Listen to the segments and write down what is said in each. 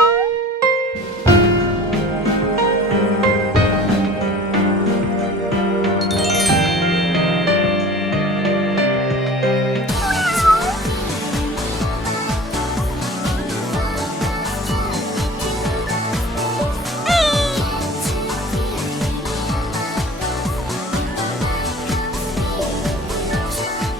Bye.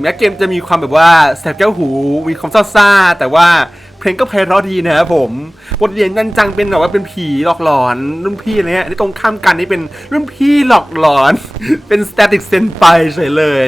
แม้เกมจะมีความแบบว่าแสบแก้วหู มีความซ่าๆแต่ว่าเพลงก็ไพเราะดีนะครับผมบทเรียนนันจังเป็นแบบว่าเป็นผีหลอกหลอนรุ่นพี่อะไรเงี้ยอันนี่ตรงข้ามกันนี่เป็นรุ่นพี่หลอกหลอน เป็นสแตติกเซนไปเฉยเลย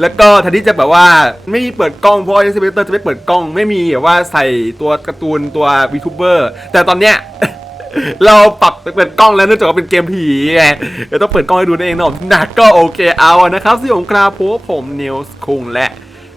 แล้วก็แทนที่จะแบบว่าไม่มีเปิดกล้องเพราะว่าเอสเเตอร์จะไม่เปิดกล้อง ไม่มีแบบว่าใส่ตัวการ์ตูนตัววีทูเบอร์แต่ตอนเนี้ย เราปรับเปิดกล้องแล้วเนื่องจากว่าเป็นเกมผีไงเดี๋ยวต้องเปิดกล้องให้ดูนั่นเองเนาะหนักก็โอเคเอานะครับที่ผมกราโพผมเนลส์คุงและ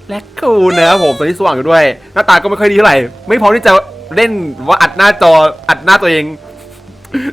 และคูนะครับผมตอนนี้สว่างอยู่ด้วย หน้าตาก็ไม่ค่อยดีเท่าไหร่ ไม่พร้อมที่จะเล่นว่าอัดหน้าจออัดหน้าตัวเอง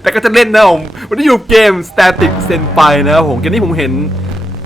แต่ก็จะเล่นนะผมวันนี้อยู่เกม Static Senpai นะครับผมเกมนี้ผมเห็น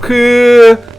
คือ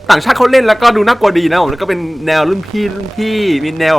ต่างชาติเขาเล่นแล้วก็ดูน่ากลัวดีนะผมแล้วก็เป็นแนวรุ่นพี่รุ่นพี่มีแนว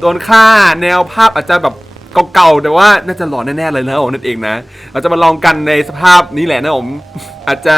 โดนฆ่าแนวภาพอาจจะแบบ เก่าๆแต่ว่าน่าจะหลอนแน่ๆเลยนะผมนั่นเองนะ เราจะมาลองกันในสภาพนี้แหละนะผม อาจจะ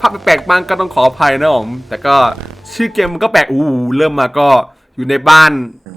ภาพแปลกๆบ้างก็ต้องขออภัยนะผมแต่ก็ชื่อเกมมันก็แปลกอู้หูเริ่มมาก็อยู่ในบ้าน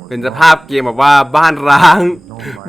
เป็นสภาพเกมแบบว่าบ้านร้าง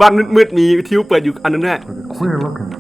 บ้านมืดๆมีวิทยุเปิดอยู่อันนึงด้วย was a queer looking,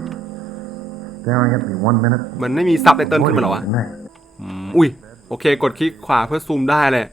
staring at me one minute, มันไม่มีซับไตเติลขึ้นมาเหรอวะ the next. อืมอุ้ยโอเค กดคลิกขวาเพื่อซูมได้เลย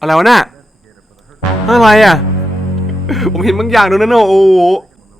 อะไรวะน่ะอะไรอะ ผมเห็นบางอย่างด้วยนะเนอะโอ้โห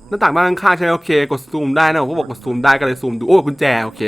หน้าต่างบ้านข้างๆใช่ไหมโอเค กดซูมได้นะผมก็บอกกดซูมได้ก็เลยซูมดูโอ้กุญแจโอเค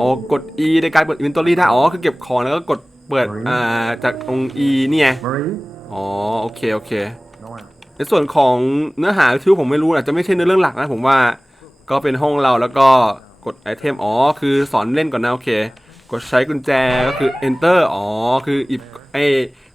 อ๋อกด E ในการเปิดอินเวนทอรี่ได้อ๋อคือเก็บของแล้วก็กดเปิดอ่าจากตรง E เนี่ย Marie? อ๋อโอเคโอเค No answer. ในส่วนของเนื้อหาที่ผมไม่รู้อาจจะไม่ใช่เนื้อเรื่องหลักนะผมว่าก็เป็นห้องเราแล้วก็กดไอเทมอ๋อคือสอนเล่นก่อนนะโอเค กดใช้กุญแจก็คือ enter อ๋อ คือหยิบไอ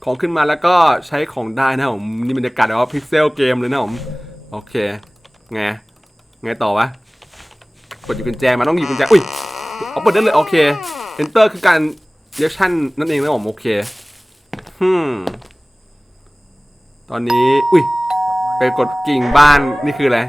ของขึ้นมาแล้วก็ใช้ของได้นะผมนี่บรรยากาศแบบว่าพิกเซลเกมเลยนะผม โอเค ไง ไงต่อวะ กดหยิบกุญแจมาต้องหยิบกุญแจ อุ้ย เอาเปิดได้เลยโอเค enter คือการเรียกชั่นนั่นเองนะผมโอเคฮึมตอนนี้ อุ้ย ไปกดกิ่งบ้านนี่คืออะไร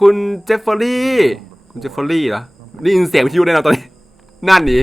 คุณเจฟเฟอรี่ คุณเจฟเฟอรี่เหรอได้ยินเสียงวิทยุได้แล้วตอนนี้ นั่นนี่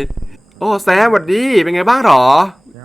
โอ้แซมสวัสดีเป็นไงบ้างหรอ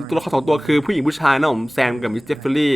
ตัวละครสองตัวคือผู้หญิงผู้ชายนะผมแซมกับมิสเจฟเฟอรี่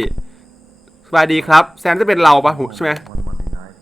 สบายดีครับ แซมจะเป็นเราปะผมใช่ไหม One Monday night.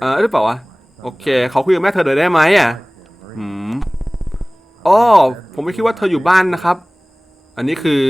เออหรือเปล่าวะโอเคเขาคุยกับแม่เธอเลยได้ไหมอะอืมอ๋อผมไม่คิดว่าเธออยู่บ้านนะครับ อันนี้คือ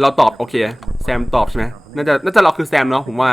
เราตอบโอเค แซมตอบใช่ไหมน่าจะน่าจะเราคือแซมเนาะผมว่า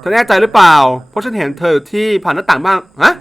เธอแน่ใจหรือเปล่า เพราะฉันเห็นเธอที่ผ่านหน้าต่างบ้างฮะ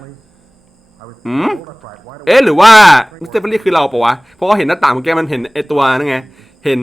I was เอ๊ะหรือว่ามิสเตอร์เฟรลี่คือเราปะวะ เพราะว่าเห็นหน้าต่างเมื่อกี้มันเห็นไอตัวนั่นไง เห็น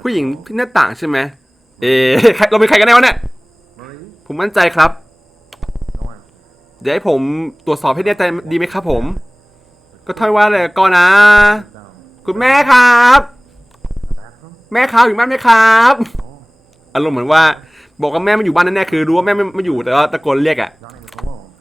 ผู้หญิงที่หน้าต่างใช่ไหมเอ๊ะใครเราเป็นใครกันแน่วะเนี่ย ผมมั่นใจครับ เดี๋ยวให้ผมตรวจสอบให้แน่ใจดีไหมครับผม ก็ถ้อยว่าเลยก่อนนะ คุณแม่ครับ แม่ครับอยู่บ้านไหมครับ อารมณ์เหมือนว่า บอกว่าแม่ไม่อยู่บ้านแน่ๆคือรู้ว่าแม่ไม่ไม่อยู่แต่ว่าตะโกนเรียกอะ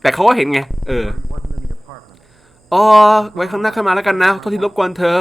แต่เขาก็เห็นไง เออ อ๋อไว้ข้างหน้าขึ้นมาแล้วกันนะโทษที่รบกวนเธอ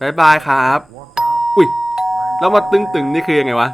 บายบายครับ อุ้ยแล้วมาตึงตึงนี่คือยังไงวะ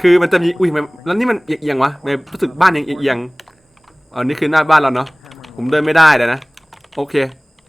คือมันจะมี อุ้ยแล้วนี่มันเอียงๆวะไม่รู้สึกบ้านยังเอียงๆอ๋อนี่คือหน้าบ้านเราเนาะ ผมเดินไม่ได้เลยนะ โอเค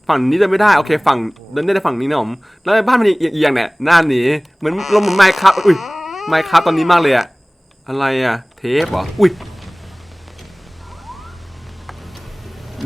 ฝั่งนี้เดินไม่ได้ โอเค ฝั่งเดินได้แต่ฝั่งนี้นะผม แล้วบ้านมันเอียงๆเนี่ย หน้าหนี เหมือนลมเหมือนไมค์ครับ อุ้ย ไมค์ครับตอนนี้มากเลยอะอะไรอะเทปเหรอ อุ้ย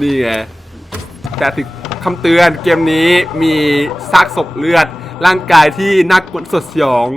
นี่ไง แต่ติดคำเตือนเกมนี้มีซากศพเลือด ร่างกายที่น่ากลัวสดสยอง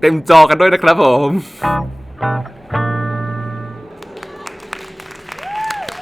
เต็มจอกันด้วยนะครับผม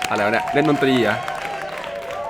อะไรวะเนี่ยเล่นดนตรีเหรอ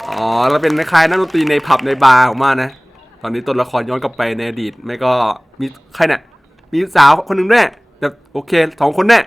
อ๋อเราเป็นคล้ายๆนักดนตรีในผับในบาร์ของมานะ ตอนนี้ตัวละครย้อนกลับไปในอดีต ไม่ก็มีใครเนี่ยมีสาวคนหนึ่งด้วยแต่โอเคสองคนเนี่ย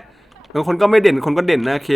บางคนก็ไม่เด่นคนก็เด่นนะโอเค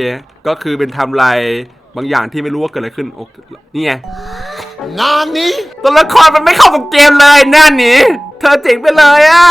ก็คือเป็นทม์ไลน์ บางอย่างที่ไม่รู้ว่าเกิดอะไรขึ้นโอเคนี่ไง Nani? ตัวละครมันไม่เข้ากับเกมเลยนั่นนี่เธอเจ๋งไปเลยอะ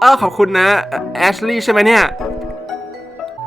เออขอบคุณนะแอชลี่ใช่ไหมเนี่ย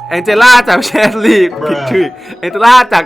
แองเจล่าจากแอชลี่ผิดชื่อแองเจล่าจาก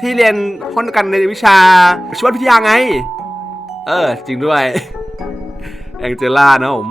ที่เรียนห้องเดียวกันในวิชาชีววิทยาไง เออ จริงด้วยแองเจล่านะผม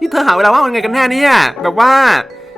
นี่เธอหาเวลาว่างยังไงกันแน่เนี่ยแบบว่า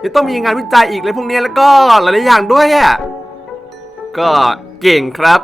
จะต้องมีงานวิจัยอีกเลยพวกเนี้ยแล้วก็หลายๆอย่างด้วยอะ ก็เก่งครับ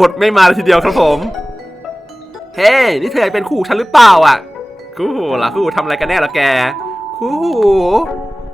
บทไม่มาเลยทีเดียวครับผม เฮ้ยนี่เธอเป็นคู่ฉันหรือเปล่าอะ คู่หูเหรอคู่หูทำอะไรกันแน่ล่ะแก คู่หู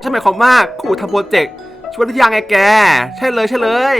ใช่ไหมความว่าคู่หูทำโปรเจกต์ช่วยวิทยาไงแก ใช่เลยใช่เลย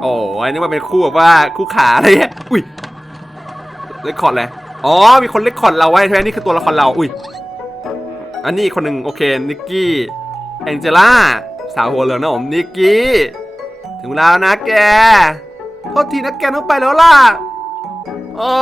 โอ้ยนี่มันเป็นคู่แบบว่าคู่ขาอะไรเงี้ยอุ้ยเลคคอร์ดเลยอ๋อ มีคนเลคคอร์ดเราไว้ใช่ไหมนี่คือตัวละครเรา อุ้ย อันนี้คนหนึ่งโอเค นิกกี้ แองเจล่า สาวหัวเหลืองนะผมนิกกี้ ถึงเวลาแล้วนะแกโทษทีนะแกต้องไปแล้วล่ะอ๋อ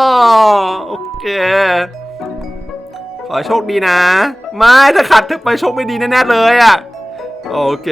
โอเค ขอโชคดีนะ ไม่ถ้าขัดทึกไปโชคไม่ดีแน่ๆเลยอะโอเค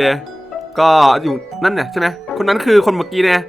ก็อยู่นั่นเนี่ยใช่ไหมคนนั้นคือคนเมื่อกี้เนี่ย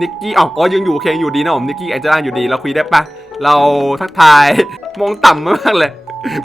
นิกกี้อ๋ออ๋อยังอยู่โอเคยังอยู่ดีนะผมนิกกี้แองเจล่าอยู่ดีเราคุยได้ปะเราทักทายมองต่ำมากเลย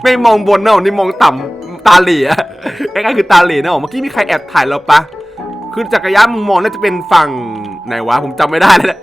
ไม่มองบนนะผมนี่มองต่ำ ตาเหลี่ยไอ้ก็คือตาเหลี่ยนะผมเมื่อกี้มีใครแอบถ่ายเราปะคือจักรยานมุมมองน่าจะเป็นฝั่งไหนวะผมจำไม่ได้แล้ว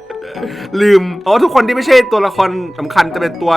ลืมอ๋อทุกคนที่ไม่ใช่ตัวละครสำคัญจะเป็นตัว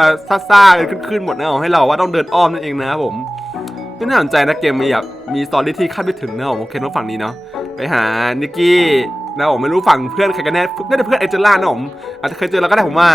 ซ่าๆขึ้นๆหมดนะผมให้เราว่าต้องเดินอ้อมนั่นเองนะครับผมไม่น่าสนใจนะเกมมีแบบมีสตอรี่ที่คาดไม่ถึงนะผมโอเคน้องฝั่งนี้เนาะไปหานิกกี้นะผมไม่รู้ฝั่งเพื่อนใครกันแน่น่าจะเพื่อนเอเจล่านะผมอาจจะเคยเจอเราก็ได้ผมว่า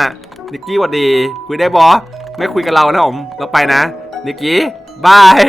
นิกกี้หวัดดี คุยได้บอไม่คุยกับเรานะผมเราไปนะนิกกี้ บาย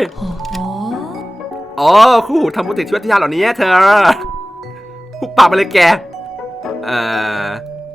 อ๋อ คู่หูทำโปรเจกต์ชีววิทยาเหล่านี้เธอหุบปากไปเลยแกอ่า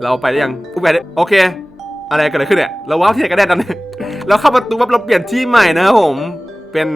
เราไปได้ยังอุบไปได้โอเค อะไรเกิดอะไรขึ้นเนี่ย เราว้าวที่ไหนกันแน่ตอนนี้ เราเข้าประตูปั๊บเราเปลี่ยนที่ใหม่นะครับผม เป็น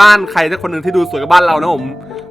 บ้านใครสักคนหนึ่งที่ดูสวยกับบ้านเรานะผม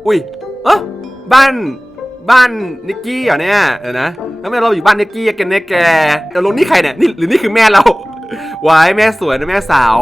อุ้ย เอะบ้านบ้านนิกกี้เหรอเนี่ยเดี๋ยวนะแล้วทำไมเราอยู่บ้านนิกกี้กันเนี่ยแกแต่ลงนี่ใครเนี่ยนี่หรือนี่คือแม่เราวายแม่สวยนะแม่สาว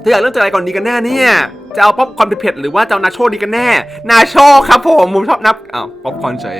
เธออยากเริ่มจากอะไรก่อนดีกันแน่เนี่ย จะเอาป๊อปคอร์นเผ็ดๆหรือว่าจะเอานาโชดีกันแน่ นาโชครับผมผมชอบนับอ้าวป๊อปคอร์นเฉย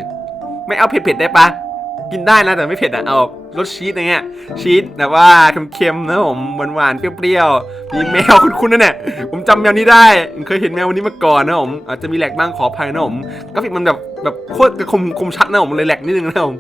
ไม่เอาเผ็ดๆได้ปะกินได้นะแต่ไม่เผ็ดอะเอารสชีสอะไรเงี้ยชีสแบบว่าเค็มๆนะผมหวานๆเปรี้ยวๆมีแมวคุ้นๆนั่นแหละผมจำแมวนี้ได้เคยเห็นแมววันนี้มาก่อนนะผมอาจจะมีแหลกบ้างขออภัยนะผมกราฟิกมันแบบแบบโคตรคมคมชัดนะผมเลยแหลกนิดนึงนะผม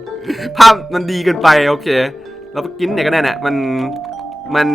ภาพมันดีเกินไปโอเค เราไปกินไหนกันแน่เนี่ยมันมัน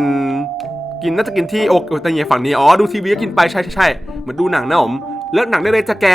กินน่าจะกินที่โอ้โอ้แต่เงี้ยฝั่งนี้อ๋อดูทีวีก็กินไปใช่ใช่ใช่เหมือนดูหนังนะผมเลิกหนังได้เลยจะแก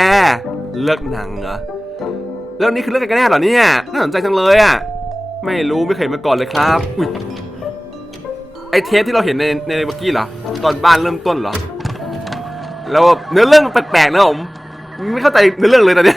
เลิกหนังเหรอเรื่องนี้คือเรื่องอะไรกันแน่เหรอเนี่ยน่าสนใจจังเลยอะไม่รู้ไม่เคยมาก่อนเลยครับอุ้ยไอเทปที่เราเห็นในในเมื่อกี้เหรอตอนบ้านเริ่มต้นเหรอแล้วเนื้อเรื่องมันแปลกๆนะผมไม่เข้าใจเนื้อเรื่องเลยตอนนี้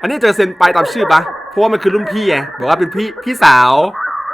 อันนี้เจอเซนไปตามชื่อปะเพราะว่ามันคือรุ่นพี่ไงบอกว่าเป็นพี่พี่สาว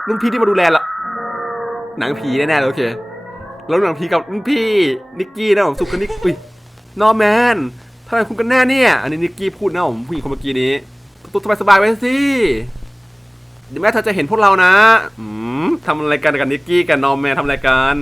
รุ่นพี่ที่มาดูแลละหนังผีแน่ๆเลยโอเค แล้วหนังผีกับรุ่นพี่นิกกี้นะผมสุกกับนิกอุ้ยนอร์แมนทำไมคุณกันแน่เนี่ย อันนี้นิกกี้พูดนะผมผู้หญิงคนเมื่อกี้นี้ตัวสบายๆไว้สิเดี๋ยวแม่เธอจะเห็นพวกเรานะอืมทำอะไรกันกับนิกกี้กับนอร์แมนทำอะไรกัน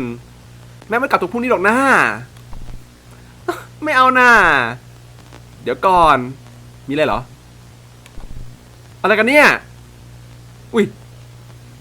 แม่ไม่กลับตัวพรุ่งนี้หรอกนะไม่เอานะเดี๋ยวก่อน มีอะไรเหรอ อะไรกันเนี่ย อุ้ย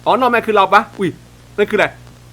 อ๋อนอร์แมนคือเราปะอุ้ยนั่นคืออะไร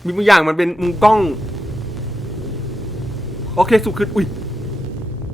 มีบางอย่างมันเป็นมุมกล้อง โอเคสุดคืออุ้ย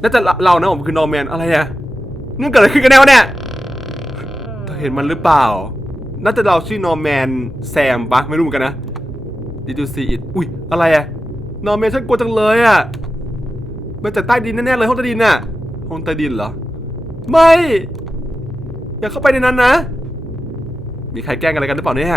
น่าจะเรานะผมคือนอร์แมนอะไรอะนี่เกิดอะไรขึ้นกันแน่วะเนี่ยเธอเห็นมันหรือเปล่า น่าจะเราชื่อนอร์แมนแซมปะไม่รู้เหมือนกันนะ Did you see it อุ้ยอะไรอะนอร์แมนฉันกลัวจังเลยอะมาจากใต้ดินแน่ๆเลยห้องใต้ดินน่ะห้องใต้ดินเหรอ ไม่ อย่าเข้าไปในนั้นนะ มีใครแกล้งอะไรกันหรือเปล่าเนี่ย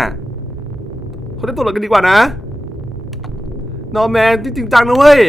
เขาได้ตรวจกันดีกว่านะ นอร์แมนจริงจังนะเว้ย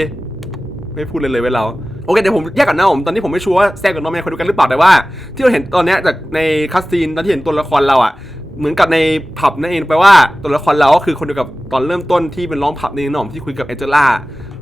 ไม่พูดเลยเลยเว้ยเรา โอเคเดี๋ยวผมแยกก่อนนะผม ตอนนี้ผมไม่ชัวร์ว่าแซมกับนอร์แมนคนเดียกันหรือเปล่า แต่ว่าที่เราเห็นตอนนี้จากในคัสซีนตอนที่เห็นตัวละครเราอะ เหมือนกับในผับนั่นเองแปลว่าตัวละครเราก็คือคนเดียวกับตอนเริ่มต้นที่เป็นร้องผับในี่นะผมที่คุยกับแอเจล่า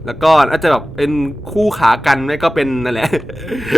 แล้วก็อาจจะแบบเป็นคู่ขากันไม่ก็เป็นนั่นแหละ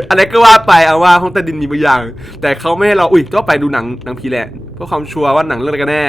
อะไรก็ว่าไปเอาว่าห้องใต้ดินมีบางอย่าง แต่เขาไม่ให้เรา อุ้ยก็ไปดูหนังหนังผีแหละเพื่อความชัวร์ว่าหนังเรื่องอะไรกันแน่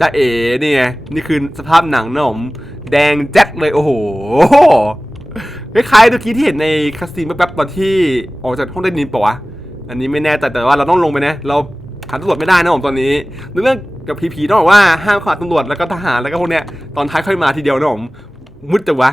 จ้าเอ๋นี่ไงนี่คือสภาพหนังนะผมแดงแจ็คเลยโอ้โหคล้ายๆเมื่อกี้ที่เห็นในคาสซีนแป๊บๆตอนที่ออกจากห้องใต้ดินปะวะอันนี้ไม่แน่ใจแต่ว่าเราต้องลงไปนะเราหาตำรวจไม่ได้นะผมตอนนี้เรื่องกับผีๆต้องบอกว่าห้ามขาดตำรวจแล้วก็ทหารแล้วก็พวกเนี้ยตอนท้ายค่อยมาทีเดียวนะผมมืดจังวะ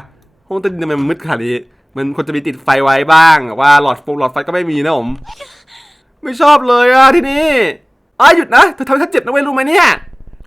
ห้องใต้ดินทำไมมันมืดขนาดนี้มันควรจะมีติดไฟไว้บ้างว่าหลอดฟมหลอดไฟก็ไม่มีนะผมไม่ชอบเลยอะที่นี่อ้าหยุดนะเธอทำให้ฉันเจ็บนะเว้ยรู้ไหมเนี่ย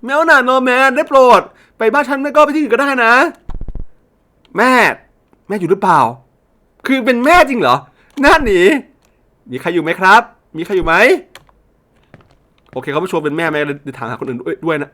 แมวน่ะโนแมนได้โปรด ไปบ้านฉันไม่ก็ไปที่อื่นก็ได้นะ แม่ แม่อยู่หรือเปล่า คือเป็นแม่จริงเหรอหน่าหนีมีใครอยู่ไหมครับ มีใครอยู่ไหมโอเคเขาไม่ชวนเป็นแม่แม่เลยถามหาคนอื่นด้วยด้วยนะ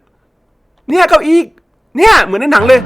เนี่ยเก้าอี้เนี่ยเหมือนในหนังเลย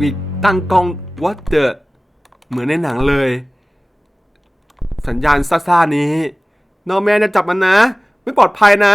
มีตั้งกล้อง what the เหมือนในหนังเลย สัญญาณซ่าๆนี้นอแมนจะจับมันนะ ไม่ปลอดภัยนะ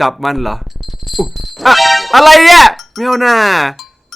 จับมันเหรอ อุ๊ยอะอะไรเนี่ยไม่เอาหน่า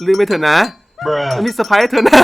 ลืมไปเถอะนะ Bruh. มีเซอร์ไพรส์ให้เธอนะ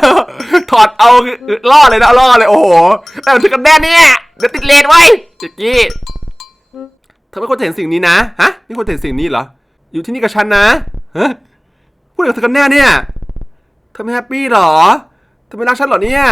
ถอดเอาล่อเลยนะเอาล่อเลยโอ้โหแต่มันถึงกันแน่เนี่ยเดี๋ยวติดเลนไว้จิกกี้เธอไม่ควรจะเห็นสิ่งนี้นะฮะนี่ควรจะเห็นสิ่งนี้เหรออยู่ที่นี่กับฉันนะฮะพูดกับเธอกันแน่เนี่ยเธอไม่แฮปปี้เหรอเธอไม่รักฉันเหรอเนี่ย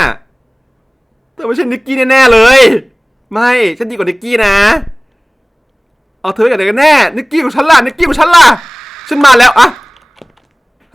เธอไม่ใช่นิกกี้แน่ๆเลย ไม่ฉันดีกว่านิกกี้นะ เอาเธออย่างไรกันแน่นิกกี้ของฉันล่ะนิกกี้ของฉันล่ะฉันมาแล้วอะ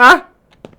ฮะ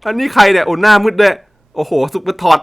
อันนี้ใครเนี่ยโอ้หน้ามืดด้วยโอ้โหสุกมาถอด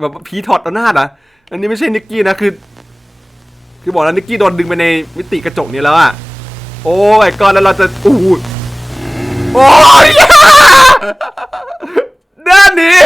แบบผีถอดเอาหน้าเหรออันนี้ไม่ใช่นิกกี้นะคือ คือบอกแล้วนิกกี้โดนดึงไปในมิติกระจกนี้แล้วอะโอ้ยก่อนแล้วเราจะอู้โอ้ยด้านนี้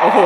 โอ้โห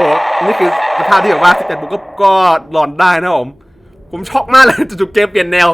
นี่คือสภาพที่แบบว่า11บุกก็หลอนได้นะผม ผมช็อกมากเลยจู่ๆเกมเปลี่ยนแนว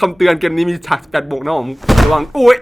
คำเตือนเกมนี้มีฉาก18บวกนะผมระวังอุ้ย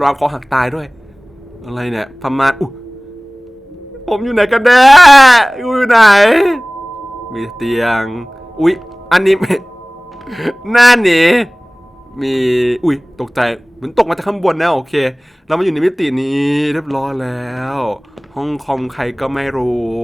ระวังคอหักตายด้วย อะไรเนี่ยพม่าณอุ้ยผมอยู่ไหนกันแน่อยู่ไหน มีเตียง อุ้ยอันนี้หน้าหนีมี อุ้ยตกใจ เหมือนตกมาจากข้างบนนะโอเค เรามาอยู่ในมิตินี้เรียบร้อยแล้ว ห้องคอมใครก็ไม่รู้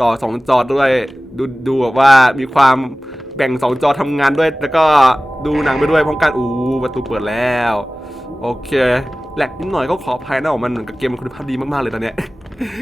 ต่อสองจอด้วย ดูดูแบบว่ามีความแบ่งสองจอทำงานด้วย แล้วก็ดูหนังไปด้วยพร้อมกันอู้ประตูเปิดแล้ว โอเคแหลกนิดหน่อยก็ขออภัยนะผมมันเหมือนกับเกมมันคุณภาพดีมากๆเลยตอนเนี้ย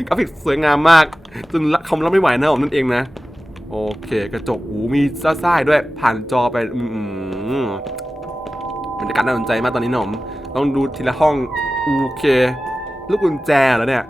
กราฟิกสวยงามมากจนคำรับไม่ไหวนะผมนั่นเองนะ โอเค กระจกหูมีซ่าๆด้วยผ่านจอไป อืม บรรยากาศน่าสนใจมากตอนนี้หนะผมต้องดูทีละห้องโอเคลูกกุญแจแล้วเนี่ย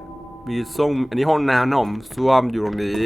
มีส้มอันนี้ห้องน้ำหนะผมส้วมอยู่ตรงนี้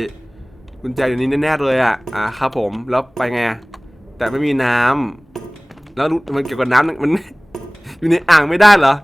กุญแจอยู่นี้แน่ๆเลยอะอ่าครับผมแล้วไปไงแต่ไม่มีน้ำแล้วมันเกี่ยวกับน้ำมันอยู่ในอ่างไม่ได้เหรอ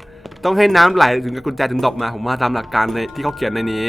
ต้องให้น้ำไหลถึงกับกุญแจถึงดอกมาผมมาตามหลักการในที่เขาเขียนในนี้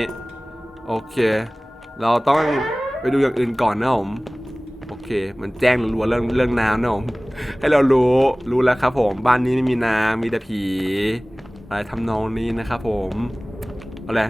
โอเค เราต้องไปดูอย่างอื่นก่อนนะผม เค มันแจ้งรัวเรื่องเรื่องน้ำนะผมให้เรารู้รู้แล้วครับ ผมบ้านนี้ไม่มีน้ำมีแต่ผีอะไรทำนองนี้นะครับผมอะไร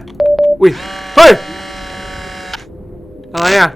อุ้ยเฮ้ยอะไรอะ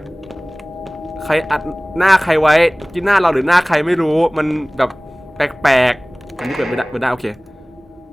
ใครอัดหน้าใครไว้กินหน้าเราหรือหน้าใครไม่รู้มันแบบแปลกๆอันนี้เปิดไม่ได้เปิดได้โอเค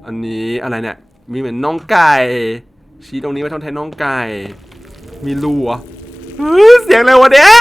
อันนี้อะไรเนี่ยมีเหมือนน้องไก่ชี้ตรงนี้ไว้ทำแทนน้องไก่ มีรูอเฮ้ยเสียงอะไรวะเนี่ย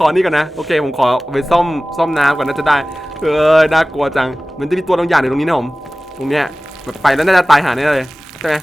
ขอนี่ก่อนนะ โอเคผมขอไปซ่อมซ่อมน้ำก่อนน่าจะได้ เออน่ากลัวจัง มันจะมีตัวบางอย่างอยู่ตรงนี้นะผม ตรงเนี้ยแบบไปแล้วน่าจะตายหาแน่เลยใช่ไหม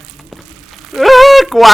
เอ้ยกลัว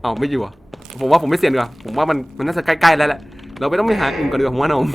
เอาไม่อยู่อะผมว่าผมไม่เสี่ยงดีกว่าผมว่ามันมันน่าจะใกล้ๆแล้วแหละ เราไม่ต้องไปหาอื่นก่อนดีกว่าผมว่านะผม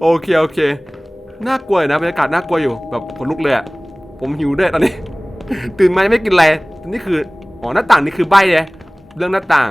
โอเคโอเค น่ากลัวนะบรรยากาศน่ากลัวอยู่แบบขนลุกเลยอะ ผมหิวด้วยตอนนี้ ตื่นมาไม่กินอะไรนี่คือ อ๋อหน้าต่างนี่คือใบเลยเรื่องหน้าต่าง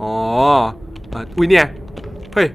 อ๋อ อุ้ยเนี่ย เฮ้ย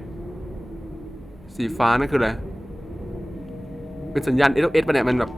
สีฟ้านั่นคืออะไร เป็นสัญญาณ SOS ป่ะเนี่ย มันแบบ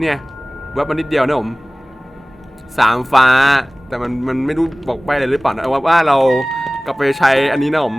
เนี่ยแวบมานิดเดียวนะผมสามฟ้า แต่มันมันไม่รู้บอกใบอะไรหรือเปล่านะเอาว่าว่าเรากลับไปใช้อันนี้นะผม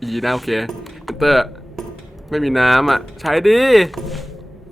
อีนะโอเคเอนเตอร์ ไม่มีน้ำอะ ใช้ดิ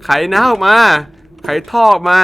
ไขน้ำออกมา ไขท่อออกมา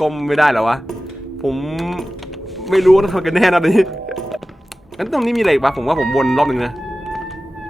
กลมไม่ได้หรอวะ ผมไม่รู้ต้องทำกันแน่นะตอนนี้งั้นตรงนี้มีอะไรอีกปะผมว่าผมวนรอบหนึ่งนะ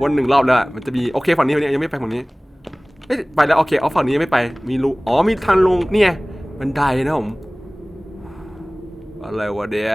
วนหนึ่งรอบแล้วมันจะมีโอเคฝั่งนี้ฝั่งนี้ยังไม่ไปฝั่งนี้เอ้ยไปแล้วโอเคเอาฝั่งนี้ยังไม่ไป มีรูอ๋อมีทางลงเนี่ยบันไดนะผมอะไรวะเดี๋ย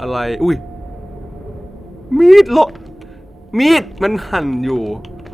อะไรอุ้ยมีดโลมีดมันหั่นอยู่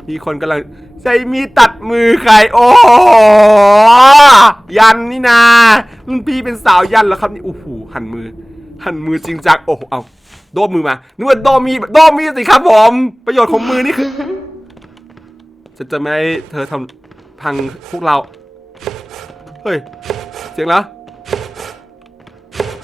มีคนกำลังใช้มีดตัดมือใครโอ้ยันนี่นารุ่นพี่เป็นสาวยันแล้วครับนี่โอ้โหหั่นมือ หั่นมือจริงจังโอ้โหเอา โดมมือมานึกว่าโดมมีดโดมมีดสิครับผม ประโยชน์ของมือนี่คือฉันจะไม่ให้เธอทำพังพวกเรา เฮ้ย เสียงแล้ว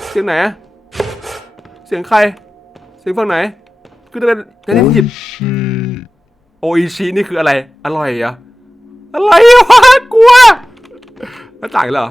เสียงไหนอะเสียงใคร เสียงฝั่งไหน คือจะเป็นจะได้หยิบโออิชินี่คืออะไร อร่อยเหรออะไรวะกลัวหน้าต่างเหรอ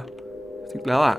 สิแล้วอะ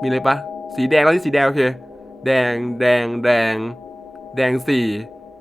มีอะไรปะ สีแดงแล้วนี่สีแดงโอเค แดงแดงแดง แดงสี่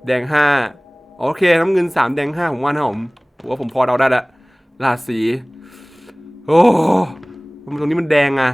แดงห้าโอเคน้ำเงินสามแดงห้าผมว่านะผมผมว่าผมพอเดาได้ละราดสีโอ้ตรงนี้มันแดงอะ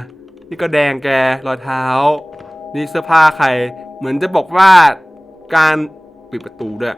นี่ก็แดงแกรอยเท้า นี่เสื้อผ้าใคร เหมือนจะบอกว่าการปิดประตูด้วย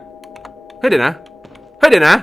เฮ้ยเดี๋ยวนะเฮ้ยเดี๋ยวนะ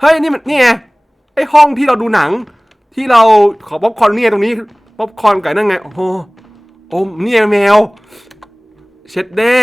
เฮ้ยนี่มันนี่ไงไอห้องที่เราดูหนัง ที่เราขอป๊อปคอร์นเนี่ยตรงนี้ป๊อปคอร์นไก่นั่นไงโอ้ โอ้นี่แมว เช็ดเด้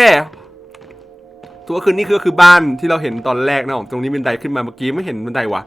ตัวคืนนี่คือคือบ้านที่เราเห็นตอนแรกนะผมตรงนี้บันไดขึ้นมาเมื่อกี้ไม่เห็นบันไดวะ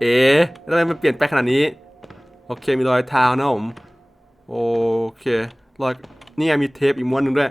เอ๊ะแล้วทำไมมันเปลี่ยนไปขนาดนี้โอเคมีรอยเท้านะผมโอเครอยนี่ไงมีเทปอีกม้วนหนึ่งด้วย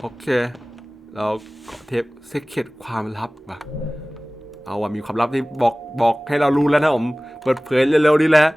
โอเคเราเกาะเทปเซคเคตความลับว่ะเอาว่ะมีความลับที่บอกบอกให้เรารู้แล้วนะผมเปิดเผยเร็วๆนี่แหละ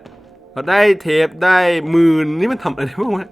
เราได้เทปได้หมื่นนี่มันทำอะไรบ้างวะ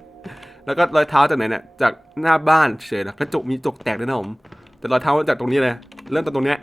แล้วก็รอยเท้าจากไหนเนี่ย จากหน้าบ้านเฉยนะกระจกมีจกแตกด้วยนะผม แต่รอยเท้ามาจากตรงนี้เลย เริ่มจากตรงเนี้ย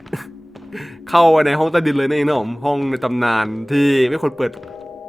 เข้าไปในห้องใต้ดินเลยนี่นะผม ห้องในตำนานที่ไม่ควรเปิด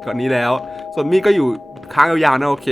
ก่อนนี้แล้ว ส่วนมีก็อยู่ค้างยาวๆนะโอเค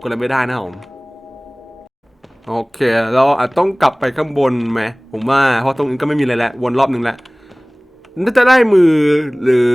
กดอะไรไม่ได้นะผม โอเค เราอาจต้องกลับไปข้างบนไหม ผมว่า เพราะตรงนี้ก็ไม่มีอะไรแล้ว วนรอบหนึ่งแล้วน่าจะได้มือหรือ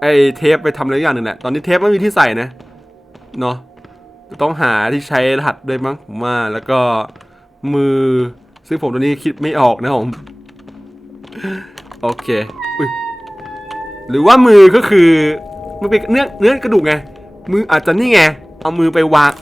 ไอเทปไปทำอะไรอย่างหนึ่งแหละ ตอนนี้เทปไม่มีที่ใส่นะ เนาะ ต้องหาที่ใช้รหัสด้วยมั้งผมว่าแล้วก็มือซึ่งผมตอนนี้คิดไม่ออกนะผมโอเคอุ้ยหรือว่ามือก็คือมันเป็นเนื้อเนื้อกระดูกไงมืออาจจะนี่ไงเอามือไปวาง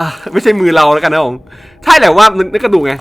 อะไม่ใช่มือเราแล้วกันนะผมใช่แหละว่ามันนึกกระดูกไง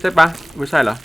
ใช่ปะไม่ใช่เหรอ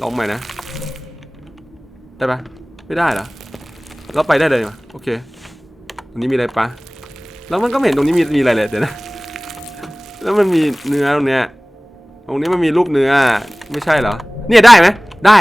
ลองใหม่นะได้ปะไม่ได้เหรอเราไปได้เลยมาโอเคตรงนี้มีอะไรปะ แล้วมันก็ไม่เห็นตรงนี้มีมีอะไรเลยเดี๋ยวนะ แล้วมันมีเนื้อตรงเนี้ย ตรงนี้มันมีรูปเนื้อ ไม่ใช่เหรอ เนี่ยได้ไหม ได้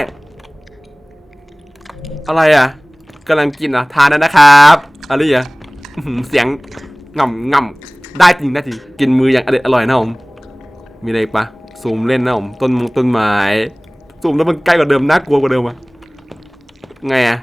อะไรอะกำลังกินอะทานนะนะครับอะไรอะเสียงง่ำง่ำได้จริงได้จริง กินมืออย่างอร่อยอร่อยนะผม มีอะไรปะซูมเล่นนะผม ต้นมงต้นไม้ซูมแล้วมันใกล้กว่าเดิมน่ากลัวกว่าเดิมอะไงอะ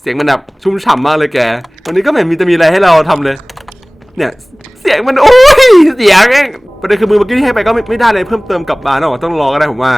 เสียงมันแบบชุ่มฉ่ำมากเลยแก วันนี้ก็ไม่เห็นมีจะมีอะไรให้เราทำเลย เนี่ยเสียงมันโอ้ยเสียงเองประเด็นคือมือเมื่อกี้ที่ให้ไปก็ไม่ไม่ได้เลยเพิ่มเติมกลับมาเนะต้องรอก็ได้ผมว่า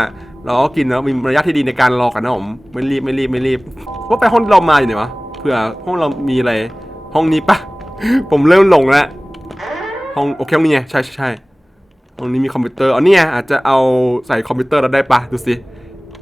เราก็กินแล้วมีระยะที่ดีในการรอกันนะผมไม่รีบไม่รีบไม่รีบว่าไปห้องเรามาอยู่ไหนวะเผื่อห้องเรามีอะไรห้องนี้ปะผมเริ่มหลงแล้วห้องโอเคห้องนี้ไงใช่ใช่ใช่ห้องนี้มีคอมพิวเตอร์อ๋อเนี่ยอาจจะเอาใส่คอมพิวเตอร์เราได้ปะดูสิ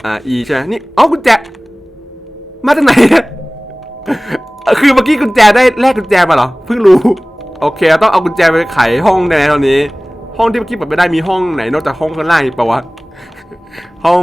อ่า e ใช่ไหมนี่เอ๋อกุญแจมาจากไหนเนี่ยคือเมื่อกี้กุญแจได้แลกกุญแจมาเหรอเพิ่งรู้ โอเคต้องเอากุญแจไปไขห้องแน่ตอนนี้ ห้องที่เมื่อกี้เปิดไม่ได้มีห้องไหนนอกจากห้องข้างล่างอีกปะวะห้อง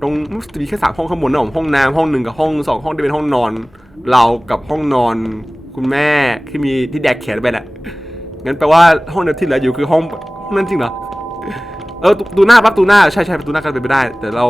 ตรงจะมีแค่สามห้องข้างบนนะผมห้องน้ำห้องหนึ่งกับห้องสองห้องที่เป็นห้องนอน เรากับห้องนอน คุณแม่ที่มีที่แดกแขนไปแหละงั้นแปลว่าห้องเดียวที่เหลืออยู่คือห้องห้องนั้นจริงเหรอเออตูหน้าปะประตูหน้าใช่ใช่ประตูหน้าก็เป็นไปไม่ได้ แต่เรา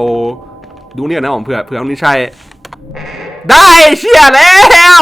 ดูนี่ก่อนนะผมเผื่อเผื่อห้องนี้ใช่ ได้เชี่ยแล้ว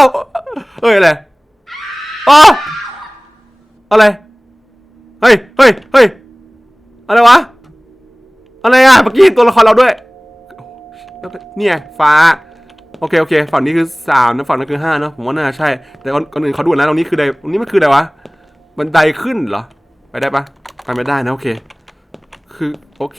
เฮ้ยอะไรอ๋อ อะไรเฮ้ยเฮ้ยเฮ้ยอะไรวะอะไรอะเมื่อกี้ตัวละครเราด้วยเนี่ยฟ้าโอเคโอเคฝั่งนี้คือสามนะฝั่งนั้นคือห้าเนะผมว่าน่าใช่ แต่ก่อนอื่นเขาดูนะตรงนี้คืออะไรตรงนี้มันคืออะไรวะบันไดขึ้นเหรอไปได้ปะไปไม่ได้นะโอเค คือโอเค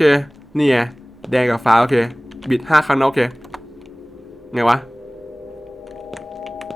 นี่ไงแดงกับฟ้าโอเคบิดห้าครั้งนะโอเคไงวะ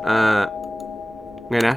อ่าไงนะ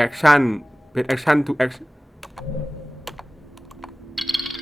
แอคชั่นเป็นแอคชั่นทุกแอค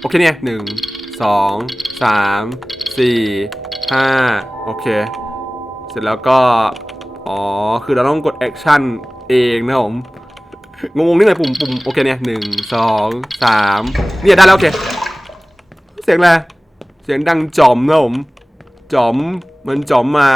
โอเคเนี่ยหนึ่งสองสามสี่ห้าโอเค เสร็จแล้วก็ อ๋อ คือเราต้องกดแอคชั่นเองนะผม งงๆนิดหน่อยปุ่มปุ่มโอเคเนี่ยหนึ่งสองสามเนี่ยได้แล้วโอเค เสียงอะไร เสียงดังจอมนะผมจอมมันจอมมา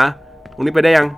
ตรงนี้ไปได้ยัง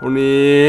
ตรงนี้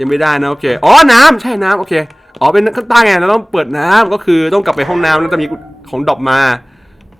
ยังไม่ได้นะโอเคอ๋อน้ำใช่น้ำโอเคอ๋อเป็นข้างใต้ไงเราต้องเปิดน้ำก็คือต้องกลับไปห้องน้ำแล้วจะมีของดรอปมา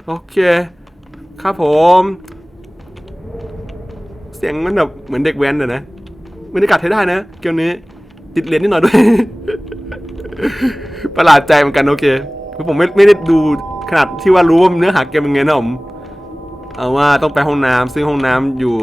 โอเค ครับผม เสียงมันแบบเหมือนเด็กแว้นเลยนะบรรยากาศใช้ได้นะเกมนี้ติดเลนนิดหน่อยด้วย ประหลาดใจเหมือนกันโอเคคือผมไม่ไม่ได้ดูขนาดที่ว่ารู้ว่าเนื้อหาเกมเป็นไงนะผมเอาว่าต้องไปห้องน้ำซึ่งห้องน้ำอยู่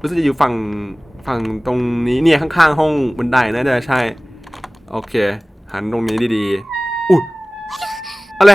รู้สึกจะอยู่ฝั่ง ฝั่งตรงนี้เนี่ยข้างๆ ห้องบันไดนะเดี๋ยวใช่ โอเค หันตรงนี้ดีๆ อุ้ยอะไร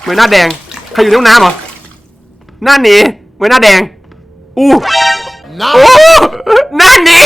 ทำไม่หน้าแดง ใครอยู่ในห้องน้ำเหรอ หน้าหนีไม่หน้าแดง อู้โอ้ Nani? นั่นนี่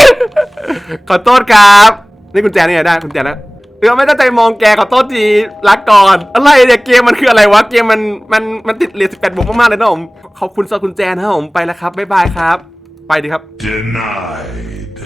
ขอโทษครับ นี่กุญแจนี่ไงได้กุญแจแล้วเออไม่ตั้งใจมองแกขอโทษทีรักก่อน อะไรเนี่ยเกมมันคืออะไรวะ เกมมันมันมันติดเหรียญสิบแปดบวกมากๆเลยนะผม ขอบคุณสำหรับกุญแจนะครับผมไปแล้วครับบ๊ายบายครับ ไปดีครับ Denied.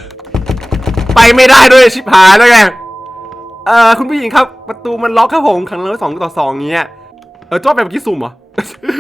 ไปไม่ได้ด้วยชิบหายแล้วไง เอ่อคุณผู้หญิงครับ ประตูมันล็อกครับผมขังเราไว้สองต่อสองเงี้ย เออจ้อไปเมื่อกี้ซุ่มเหรอ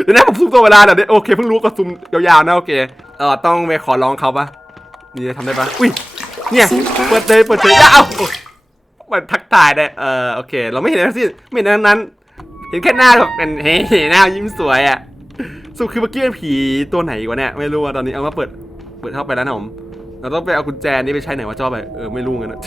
เดี๋ยวนะผมซุ่มตัวเวลาเดี๋ยวโอเคเพิ่งรู้ก็ซุ่มยาวๆนะโอเค เออต้องไปขอร้องเขาปะนี่ทำได้ปะอุ้ย เนี่ยเปิดเลยเปิดเฉยๆเอ้ามันทักทายได้ เออโอเค เราไม่เห็นอะไรทั้งสิ้นไม่เห็นอะไรทั้งนั้น เห็นแค่หน้าแบบเป็นเฮ้หน้ายิ้มสวยอะสรุดคือเมื่อกี้เป็นผีตัวไหนวะเนี่ยไม่รู้อะตอนนี้เอามาเปิดเปิดเข้าไปแล้วนะผม เราต้องไปเอากุญแจนี้ไปใช้ไหนวะจ้อไปเออไม่รู้กันนะ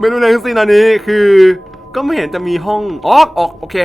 ไม่รู้เลยทั้งสิ้นตอนนี้คือ ก็ไม่เห็นจะมีห้องออกออกโอเค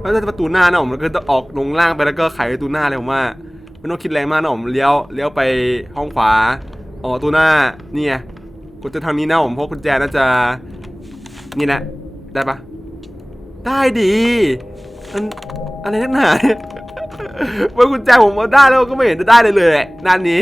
แล้วจะประตูหน้านะผมแล้วก็จะออกลงล่างไปแล้วก็ไขประตูหน้าเลยผมว่าไม่ต้องคิดแรงมากนะผมเลี้ยวเลี้ยวไปห้องขวาออกประตูหน้านี่ไงกดจะทางนี้นะผมเพราะกุญแจน่าจะนี่นะได้ปะได้ดีมันอะไรนักหนาเนี่ย ว่ากุญแจผมเอาได้แล้วก็ไม่เห็นจะได้เลยเลยด้านนี้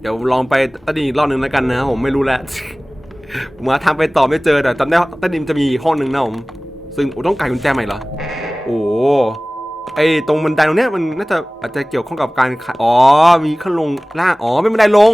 เดี๋ยวลองไปใต้ดินอีกรอบหนึ่งแล้วกันนะผมไม่รู้แล้วผมมาทางไปต่อไม่เจอแต่จำได้ใต้ดินจะมีห้องหนึ่งนะผมซึ่งโอ้ต้องไขกุญแจใหม่เหรอโอ้ไอตรงบันไดตรงเนี้ยมันน่าจะอาจจะเกี่ยวข้องกับการอ๋อมีขั้นลงล่างอ๋อไม่บันไดลง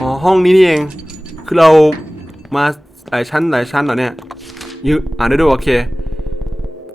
อ๋อห้องนี้นี่เอง คือเรามาหลายชั้นหลายชั้นเหรอเนี่ยยือ่านได้ด้วยโอเค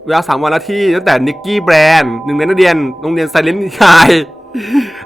เวลาสามวันแล้วที่ตั้งแต่นิกกี้แบรนด์หนึ่งในนักเรียนโรงเรียนไซเลนชาย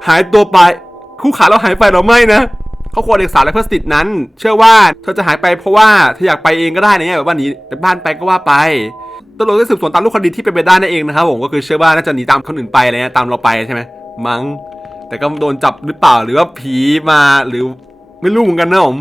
หายตัวไป คู่ขาเราหายไปเราไม่นะเขาควรเอกสารและเพื่อสิทธินั้น เชื่อว่าเธอจะหายไปเพราะว่าเธออยากไปเองก็ได้นะเนี่ยแบบว่าหนีจากบ้านไปก็ว่าไปตำรวจได้สืบสวนตามลูกคดีที่เป็นไปได้นั่นเองนะครับผมก็คือเชื่อว่าน่าจะหนีตามคนอื่นไปอะไรเงี้ยตามเราไปใช่ไหมมั้งแต่ก็โดนจับหรือเปล่าหรือว่าผีมาหรือไม่รู้เหมือนกันนะผม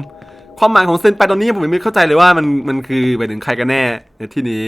ความหมายของเซนไปตอนนี้ผมไม่เข้าใจเลยว่ามันมันคือไปถึงใครกันแน่ในที่นี้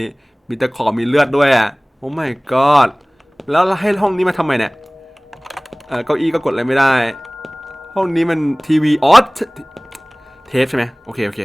มีตะขอมีเลือดด้วยอะโอ้ my god แล้วให้ห้องนี้มาทำไมเนี่ยเออเก้าอี้ก็กดอะไรไม่ได้ ห้องนี้มันทีวีอ๋อเทเทปใช่ไหมโอเคโอเค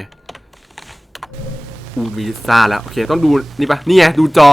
อูวีซ่าแล้วโอเคต้องดูนี่ปะนี่ไงดูจอ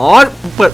อ๋อเปิด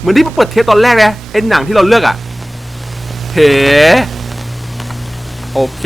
เหมือนที่เปิดเทปตอนแรกเลยไอ้หนังที่เราเลือกอะเฮ้โอเค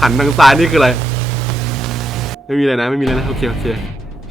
หันทางซ้ายนี่คืออะไร ไม่มีเลยนะ ไม่มีเลยนะ โอเค โอเค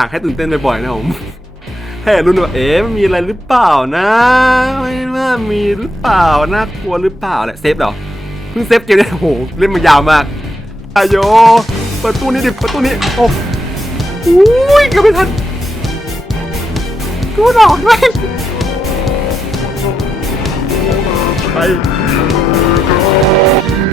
ากให้ตื่นเต้นบ่อยๆนะผมให้รุ่นว่าเอ๊ะมันมีอะไรหรือเปล่านะไม่ว่ามีหรือเปล่าน่ากลัวหรือเปล่าแหละเซฟเหรอเพิ่งเซฟเกมเนี่ยโอ้โหเล่นมายาวมากอายโยเปิดตู้นี้ดิเปิดตู้นี้โอ้อุ้ยก็ไม่ทันกูหลอกด้วยไป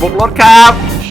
บกรถครับ